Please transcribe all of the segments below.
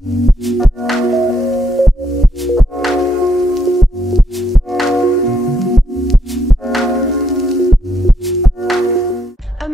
I'm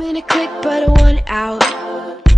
in a clique, but I want out.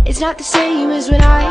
It's not the same as when I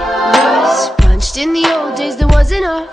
was punched. In the old days, there was enough.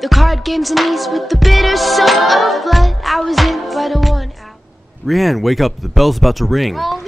The card games and ease with the bitter soul of blood. I was in, but I want out. Rianne, wake up. The bell's about to ring. Oh,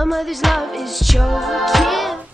My mother's love is choking.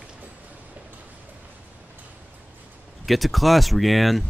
Get to class, Rianne.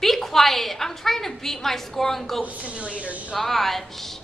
Be quiet. I'm trying to beat my score on Goat Simulator. Gosh.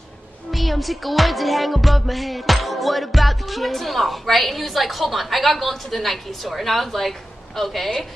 Me, I'm sick of words that hang above my head. What about the We went kid? to the mall, right? And he was like, hold on, I got going to go into the Nike store. And I was like, okay.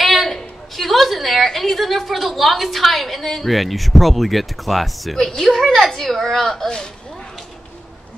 And he goes in there, and he's in there for the longest time. And then, Rianne, you should probably get to class soon. wait, you heard that too, or uh, uh,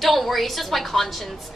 don't worry, it's just my conscience.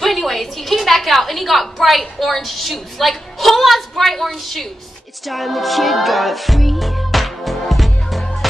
But anyways, he came back out and he got bright orange shoes, like whole ass bright orange shoes. It's time the kid got free.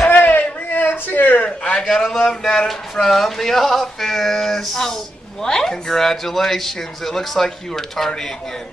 Hey, Rianne's here. I got a love letter from the office. Oh, what? Congratulations. It looks like you were tardy again.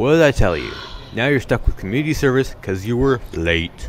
What did I tell you? Now you're stuck with community service because you were late.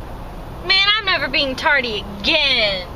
Man, I'm never being tardy again.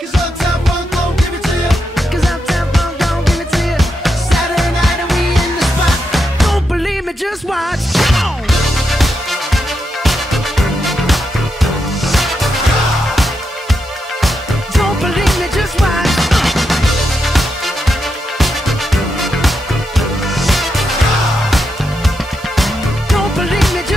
Cause Uptown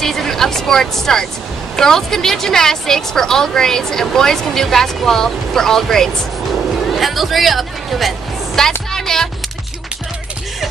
season of sports starts. Girls can do gymnastics for all grades, and boys can do basketball for all grades. And those are your upcoming events. That's Tanya.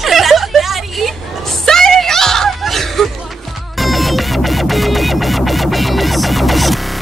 And that's Maddie. Signing off!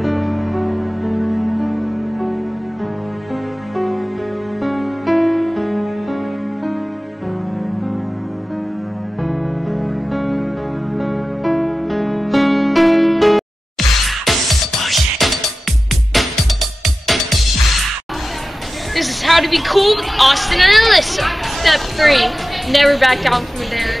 never back down from there.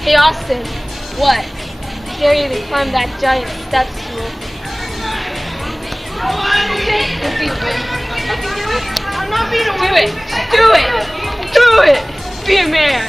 Hey Austin, what? Dare you to climb that giant step stool? Do it! Do it! Do it! Be a man!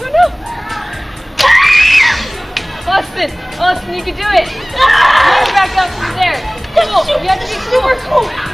Oh no! Austin! Austin, you can do it! Never back up from there! Cool! You have to be super cool!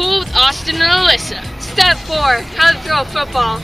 Cool with Austin and Alyssa. Step four, how to throw a football.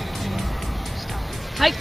Hike.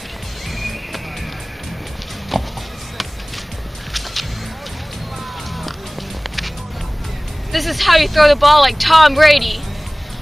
This is how you throw the ball like Tom Brady.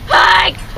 Hike!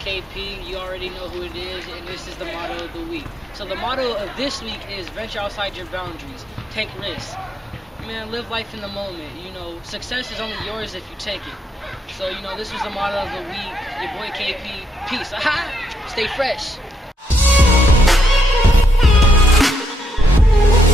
KP, you already know who it is, and this is the motto of the week. So the motto of this week is venture outside your boundaries, take risks. Man, live life in the moment. You know, success is only yours if you take it. So, you know, this was the motto of the week. Your boy KP. Peace. Aha! Stay fresh.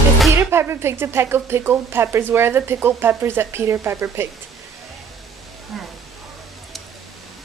If Peter Piper picked a peck of pickled peppers, where are the pickled peppers that Peter Piper picked?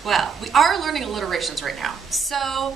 Well, we are learning alliterations right now. So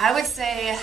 I would say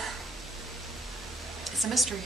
it's a mystery.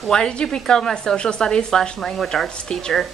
Why did you become a social studies slash language arts teacher?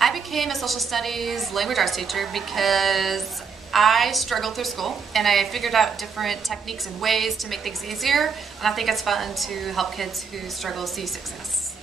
I became a social studies language arts teacher because I struggled through school and I figured out different techniques and ways to make things easier. And I think it's fun to help kids who struggle see success.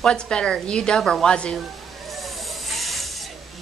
What's better, UW or Wazoo?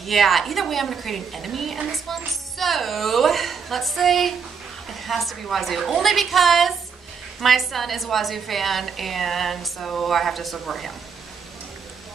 Yeah, either way, I'm to create an enemy in this one. So let's say it has to be Wazoo. Only because my son is a Wazoo fan and so I have to support him.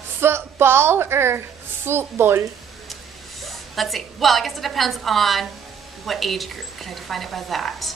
Football or football? Let's see. Well, I guess it depends on what age group. Can I define it by that?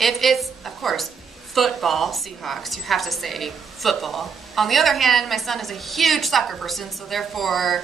If it's, of course, football, Seahawks, you have to say football. On the other hand, my son is a huge soccer person, so therefore,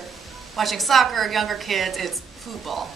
watching soccer, younger kids, it's football.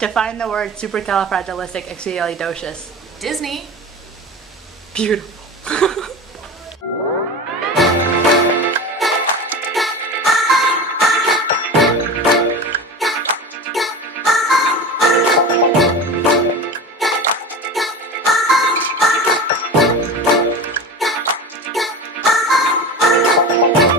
Define the word supercalifragilisticexpialidocious. Disney. Beautiful.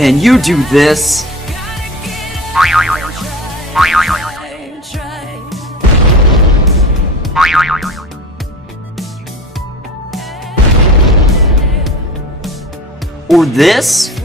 Can you do this? Or this?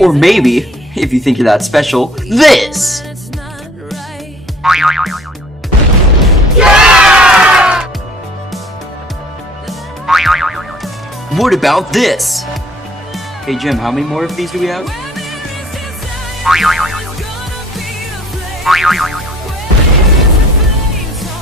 Or maybe, if you think you're that special, this! What about this? Hey Jim, how many more of these do we have?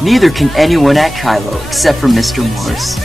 Neither can anyone at Kylo except for Mr. Morris.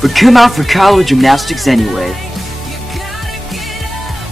But come out for Kylo Gymnastics anyway.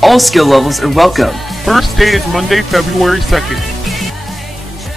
All skill levels are welcome. First day is Monday, February 2nd.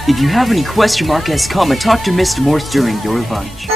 If you have any question mark as comment, talk to Mr. Morse during your lunch.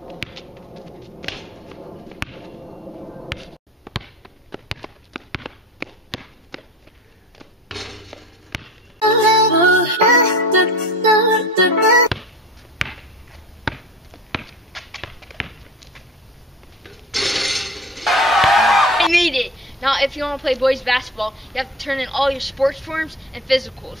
You want to play boys basketball, you have to turn in all your sports forms and physicals.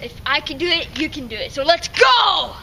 If I can do it, you can do it. So let's go!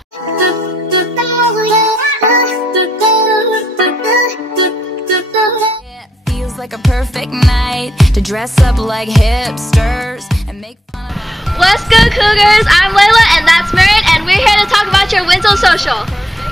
It Feels like a perfect night to dress up like hipsters and make fun of. Let's go, Cougars! I'm Layla, and that's Merritt and we're here to talk about your Winter Social.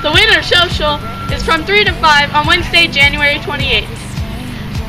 The winter social is from 3 to 5 on Wednesday, January 28th.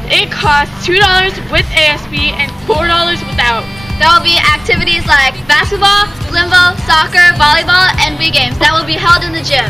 It costs $2 with ASB and $4 without. There will be activities like basketball, limbo, soccer, volleyball, and Wii games that will be held in the gym.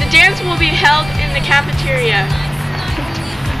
The dance will be held in the cafeteria.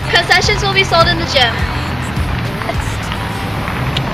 Concessions will be sold in the gym.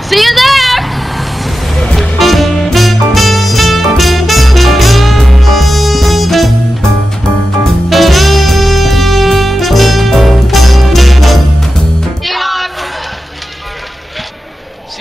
See you there!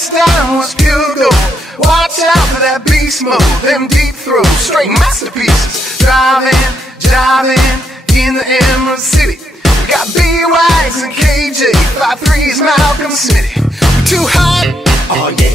That touchdown was goal. Watch out for that beast mode. Them deep throws, straight masterpieces. Driving, driving in the Emerald City. We got B-Wags and KJ. 5-3's Malcolm Smitty. We too hot. Oh yeah.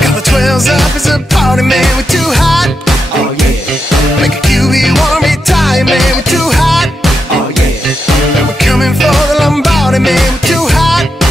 Got the 12s up, it's a party, man. We're too hot. Oh yeah. Make a QB wanna retire, man. We're too hot. Oh yeah. And we're coming for the Lombardi, man. We're too hot.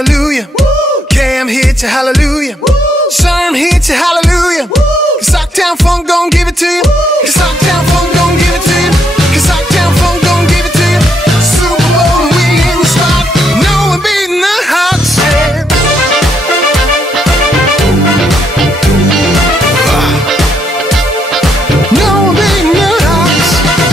hallelujah. Woo! Yeah, I'm here to hallelujah.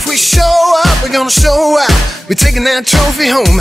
If we show up, we're gonna show out. We're taking that trophy home.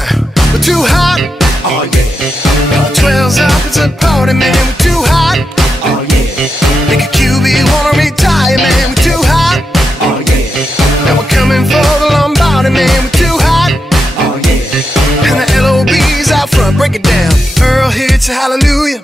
We're too hot. Oh yeah. 12s up, it's a party, man. We're too hot. Oh yeah. Make a QB wanna retire, man. We're too hot. Oh yeah. And we're coming for the Lombardi, man. We're too hot. Oh yeah. And the LOB's out front, break it down. Earl hits a hallelujah.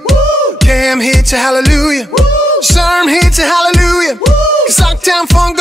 Cam hits a hallelujah. Sherm hits a hallelujah. Cause Hawktown Funk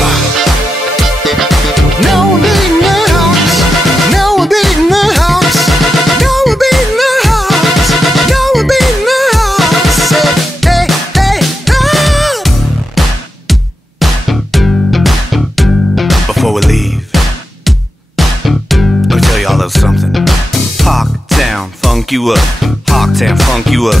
funk you up. Hawktown, funk you up.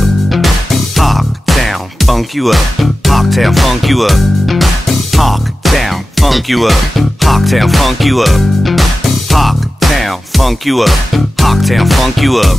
Hawktown, funk you up. Hawktown, funk you up. Hawktown, funk you up. Hawktown, funk you up. Hawktown, funk you up. Hawktown, funk you up.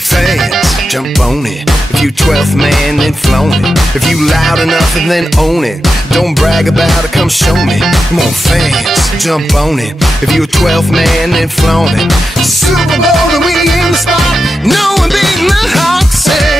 Fans, jump on it. If you 12th man, then flown it. If you loud enough, and then own it. Don't brag about it, come show me. Come on, fans, jump on it. If you a 12th man, then flown it. Super Bowl, and we in the spot. No one beating the Hawks. Eh?